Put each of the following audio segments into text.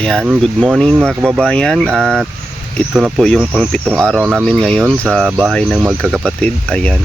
Ayan, good morning mga kababayan at ito na po yung pangpitong araw namin ngayon sa bahay ng magkakapatid. Ayan.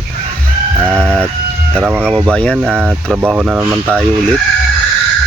At tara mga kababayan, at trabaho na naman tayo ulit.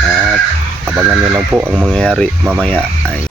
At abangan nyo lang po ang mangyayari mamaya. Ay.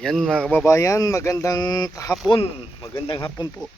Yan mga kababayan, magandang hapon. Magandang hapon po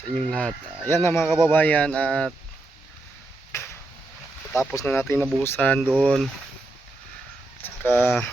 sa inyong lahat. Ayan na mga kababayan at tapos na natin nabuhusan doon. Saka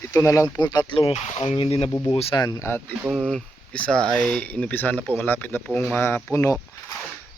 ito na lang pong tatlo ang hindi nabubuhusan at itong isa ay inumpisahan na po malapit na pong mapuno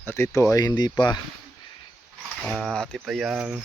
at ito ay hindi pa uh, ati pa yung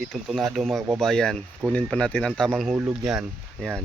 itong tunado mga kababayan. Kunin pa natin ang tamang hulog niyan. Yan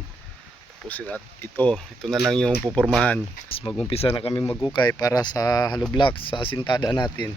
tapusin at ito ito na lang yung pupurmahan magumpisa na kami magukay para sa hollow blocks sa asintada natin.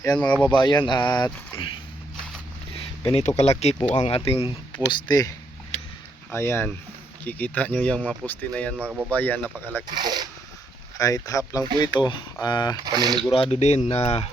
Ayan mga kababayan at ganito kalaki po ang ating poste. Ayan. Kikita nyo yung mga poste na yan mga kababayan. Napakalaki po. Kahit half lang po ito ah, paninigurado din na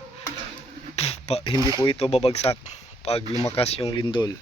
pa, hindi po ito babagsak pag lumakas yung lindol.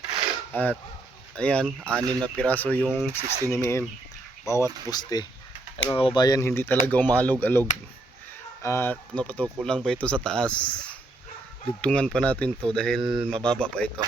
At ayan anim na piraso yung 16 mm bawat poste. Ay mga kababayan hindi talaga umaalog-alog at lang pa ito sa taas? Dugtungan pa natin to dahil mababa pa ito.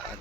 At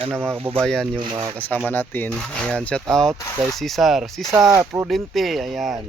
yan ang mga kababayan yung mga kasama natin. Ayan shout out kay Cesar. Cesar Prudente ayan.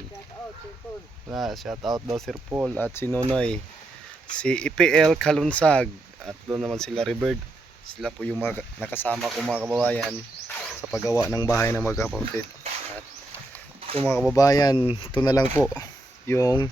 Na shout out daw Sir Paul at si Nonoy si IPL Kalunsag. At doon naman sila Rebird. Sila po yung mga nakasama ko mga kababayan sa paggawa ng bahay ng magkapatid at ito mga kababayan ito na lang po yung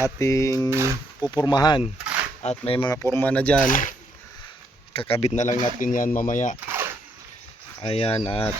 ating pupurmahan. At may mga purma na dyan. Kakabit na lang natin yan mamaya. Ayan at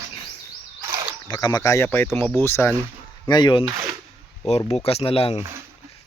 baka makaya pa ito mabusan ngayon or bukas na lang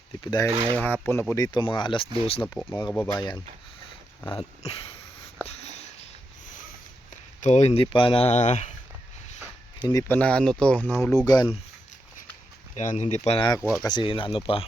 dahil ngayong hapon na po dito mga alas 2 na po mga kababayan. At to hindi pa na hindi pa na ano to nahulugan. Yan hindi pa nakakuha kasi na ano pa.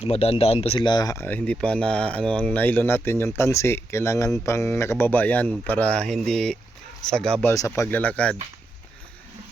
Dumadaan-daan pa sila ah, hindi pa na ano ang nylon natin yung tansi. Kailangan pang nakababa yan para hindi sagabal sa paglalakad.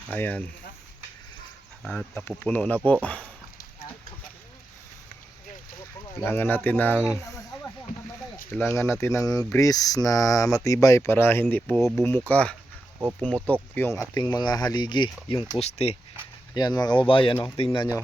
Ayan. At napupuno na po kailangan natin ng kailangan natin ng grease na matibay para hindi po bumuka o pumutok yung ating mga haligi yung poste ayan mga kababayan no? tingnan nyo.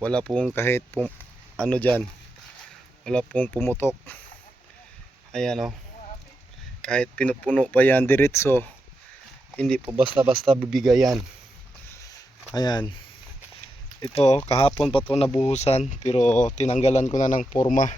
Wala pong kahit pong ano dyan. Wala pong pumutok. Ayan o kahit pinupuno pa yan diretso hindi po basta basta bibigay yan ayan ito kahapon pa to nabuhusan pero tinanggalan ko na ng forma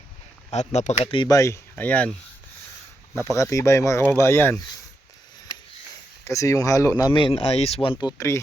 at napakatibay. Ayan. Napakatibay mga kababayan. Kasi yung halo namin ay is 1, 2, 3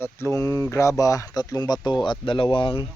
tatlong graba, tatlong bato at dalawang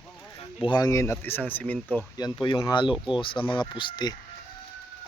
buhangin at isang simento. Yan po yung halo ko sa mga puste.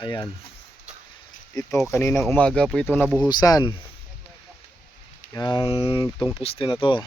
Ayan. Ito kaninang umaga po ito nabuhusan. Yung itong puste na to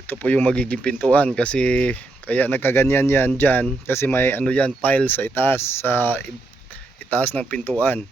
ito po yung magiging pintuan kasi kaya nagkaganyan yan dyan kasi may ano yan pile sa itaas sa itaas ng pintuan.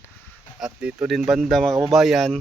At dito din banda mga kababayan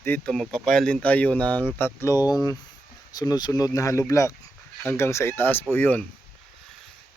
dito magpapile din tayo ng tatlong sunod-sunod na hollow block hanggang sa itaas po yun.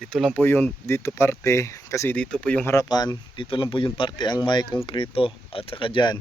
Dito lang po yung dito parte kasi dito po yung harapan dito lang po yung parte ang may konkreto at saka dyan.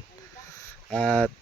At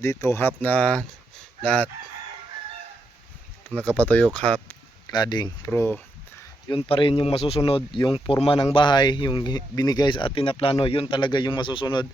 dito half na lahat ito nakapatuyok half cladding pero yun pa rin yung masusunod. Yung forma ng bahay yung binigay sa atin na plano yun talaga yung masusunod.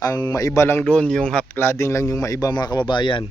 Ang maiba lang doon yung half cladding lang yung maiba mga kababayan.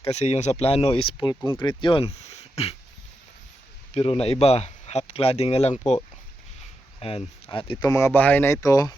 Kasi yung sa plano is full concrete yun. Pero na iba half cladding na lang po. Yan. at itong mga bahay na ito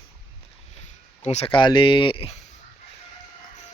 kung sakali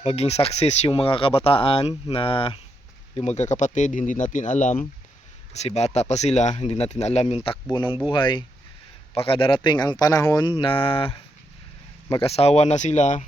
maging success yung mga kabataan na yung magkakapatid hindi natin alam. Kasi bata pa sila hindi natin alam yung takbo ng buhay. Baka darating ang panahon na mag-asawa na sila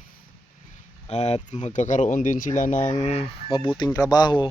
at magkakaroon din sila ng mabuting trabaho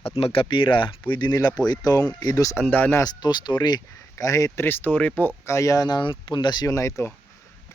at magkapira. Pwede nila po itong idos andanas 2 story kahit 3 story po kaya ng pundasyon na ito.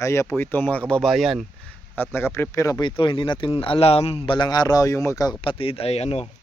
Kaya po ito mga kababayan. At nakaprepare na po ito hindi natin alam. Balang araw yung magkakapatid ay ano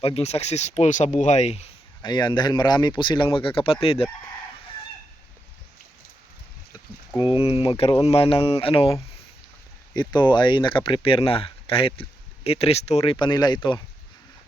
paging successful sa buhay. Ayan dahil marami po silang magkakapatid. At kung magkaroon man ng ano ito ay nakaprepare na. Kahit i-story pa nila ito.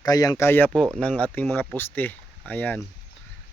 Kayang kaya po ng ating mga poste. Ayan.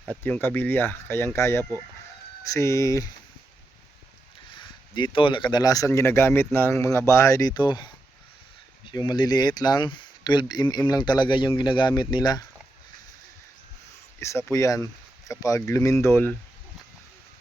At yung kabilya kayang kaya po. Kasi dito kadalasan ginagamit ng mga bahay dito. Yung maliliit lang 12 mm lang talaga yung ginagamit nila. Isa po yan kapag lumindol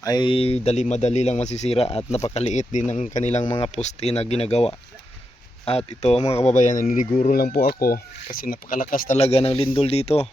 ay dali madali lang masisira at napakaliit din ng kanilang mga poste na ginagawa. At ito mga kababayan niniguro lang po ako kasi napakalakas talaga ng lindol dito.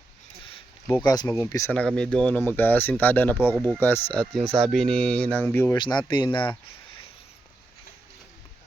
Bukas magumpisa na kami doon o mag-asintada na po ako bukas. At yung sabi ni ng viewers natin na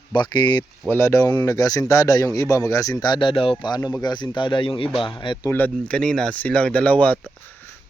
bakit wala daw nag-asintada? Yung iba mag-asintada daw. Paano mag-asintada yung iba? Eh tulad kanina silang dalawa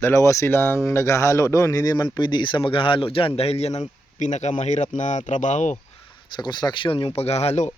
dalawa silang naghahalo doon. Hindi man pwede isa maghahalo dyan dahil yan ang pinakamahirap na trabaho sa construction yung paghahalo.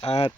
At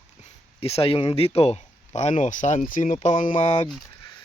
isa yung dito. Paano? Saan sino pa ang mag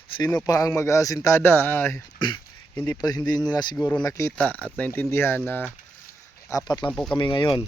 sino pa ang mag-aasintada Ay, hindi pa hindi nila siguro nakita at naintindihan na apat lang po kami ngayon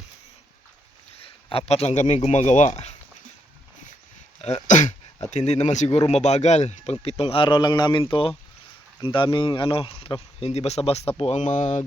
apat lang kami gumagawa. At hindi naman siguro mabagal. Pang pitong araw lang namin to. Ang daming ano hindi basta-basta po ang mag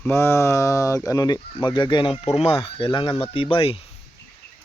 mag ano ni maglagay ng forma kailangan matibay.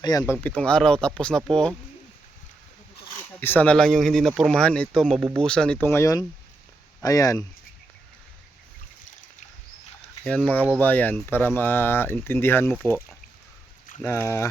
Ayan pang pitong araw tapos na po. Isa na lang yung hindi napurmahan. Ito mabubusan ito ngayon. Ayan yan mga kababayan para maintindihan mo po na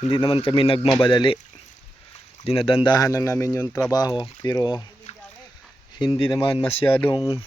hindi naman kami nagmamadali dinadandahan lang namin yung trabaho pero hindi naman masyadong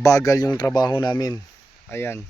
bagal yung trabaho namin. Ayan.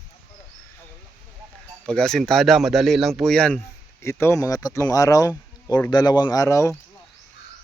Pag asintada madali lang po yan. Ito mga tatlong araw or dalawang araw.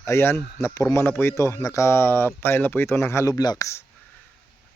Ayan napurma na po ito. Nakapile na po ito ng hollow blocks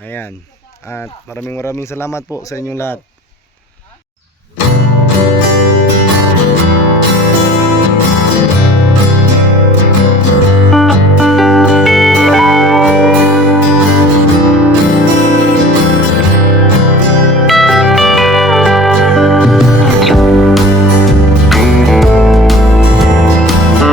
ayan. At maraming maraming salamat po sa inyong lahat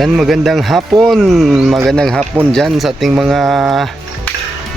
Yan, magandang hapon. Magandang hapon dyan sa ating mga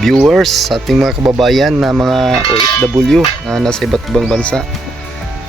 viewers, sa ating mga kababayan na mga OFW na nasa iba't ibang bansa.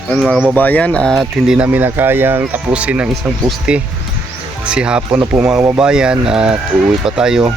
Yan mga kababayan at hindi namin na kayang tapusin ng isang puste. Kasi hapon na po mga kababayan at uuwi pa tayo.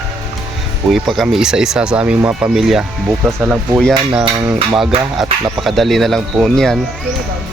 Uwi pa kami isa-isa sa aming mga pamilya. Bukas na lang po yan ng umaga at napakadali na lang po niyan.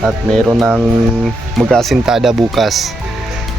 At meron ng mag-aasintada bukas.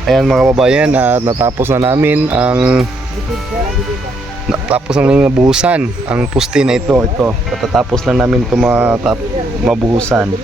Ayan mga kababayan at natapos na namin ang natapos na namin nabuhusan ang puste na ito. Ito katatapos lang namin ito matap, mabuhusan.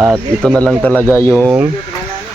At ito na lang talaga yung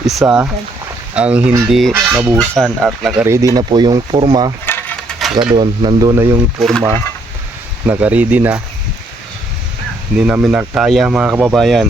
isa ang hindi nabuhusan at nakaready na po yung forma doon nandun na yung forma nakaready na. Hindi namin nakaya mga kababayan.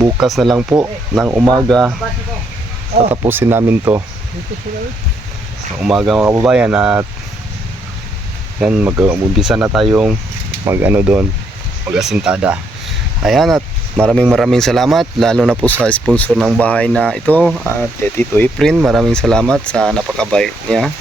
Bukas na lang po ng umaga tatapusin namin to. Sa umaga mga kababayan at yan mag-umpisa na tayong mag ano doon mag asintada ayan at maraming maraming salamat lalo na po sa sponsor ng bahay na ito at Tito Efren maraming salamat sa napakabait niya.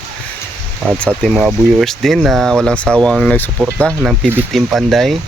At sa ating mga viewers din na walang sawang nagsuporta ng PB Team Panday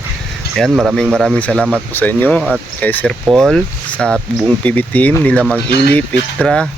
yan, maraming maraming salamat po sa inyo at kay Sir Paul sa buong PB team nila Mang Ili, Petra.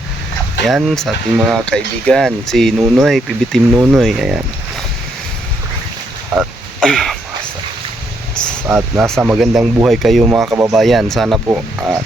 Yan, sa ating mga kaibigan, si Nunoy, PB team Nunoy. Ayan. At, at nasa magandang buhay kayo mga kababayan. Sana po at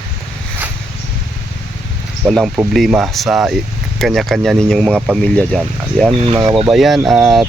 walang problema sa kanya-kanya ninyong mga pamilya dyan. Ayan mga kababayan at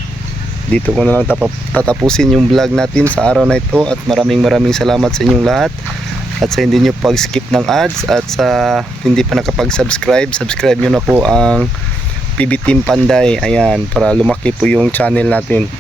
dito ko na lang tatapusin yung vlog natin sa araw na ito at maraming maraming salamat sa inyong lahat. At sa hindi nyo pag-skip ng ads at sa hindi pa nakapag-subscribe subscribe nyo na po ang PB Team Panday. Ayan para lumaki po yung channel natin.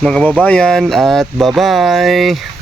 Mga kababayan at bye bye